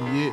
Yeah.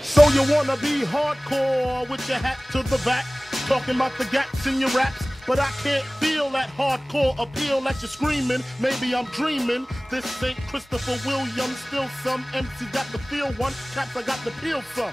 So you wanna be hardcore with your hat to the back, talking about the gaps in your raps. But I can't feel that hardcore appeal that you're screaming. Maybe I'm dreaming. This ain't Christopher Williams. Still some MC got the feel one. Caps, I got the peel some.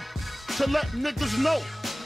To let niggas know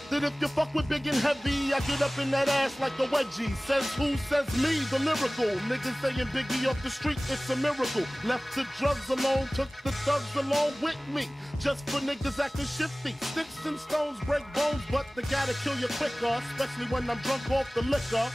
that if you fuck with big and heavy, I get up in that ass like a wedgie. Says who? Says me, the lyrical. Niggas saying Biggie off the street, it's a miracle. Left the drugs alone, took the thugs along with me. Just for niggas acting shifty. Sticks and stones break bones, but they gotta kill you quicker. Especially when I'm drunk off the liquor.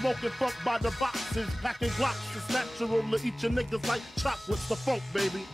Smoking funk by the boxes, packing glocks. It's natural to eat your niggas like chocolates. The funk, baby.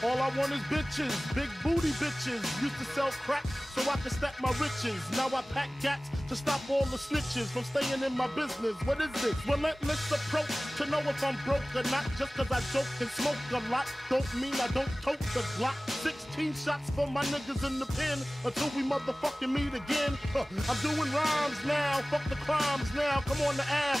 All I want is bitches, big booty bitches. Used to sell crack so I could stack my riches. Now I pack gats to stop all the snitches from staying in my business. What is this? Relentless approach to know if I'm broke or not. Just cause I joke and smoke a lot, don't mean I don't tote the Glock. 16 shots for my niggas in the pen until we motherfucking meet again. Huh, I'm doing rhymes now, fuck the crimes now. Come on the ass,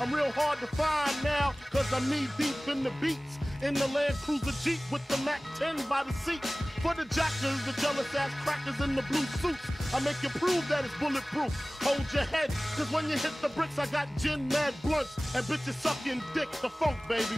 I'm real hard to find now. Cause I'm knee deep in the beats. In the Land Cruiser Jeep with the Mac 10 by the seat. For the jackers, the jealous ass crackers in the blue suits. I make you prove that it's bulletproof. Hold your head, cause when you hit the bricks, I got gin mad blunts and bitches sucking dick, the funk, baby.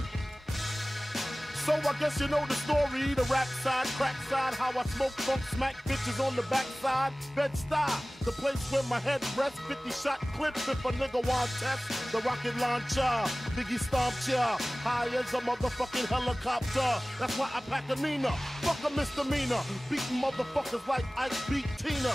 So I guess you know the story, the rap side, crack side, how I smoke funk, smack bitches on the backside. Bed style, the place where my head rests, 50 shot clips if a nigga want test. The rocket launcher, Biggie stomp ya, high as a motherfucking helicopter. That's why I pack a Nina, fuck a misdemeanor, beating motherfuckers like Ike beat Tina.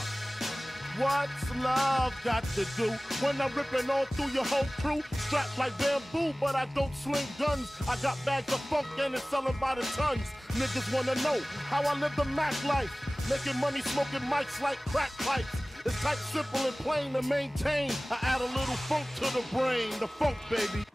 What's love got to do when I'm ripping all through your whole crew? Strapped like bamboo, but I don't sling guns. I got bags of funk and it's selling by the tons. Niggas wanna know how I live the Mac life. Making money smoking mics like crack pipes. It's type simple and plain to maintain. I add a little funk to the brain, the funk baby.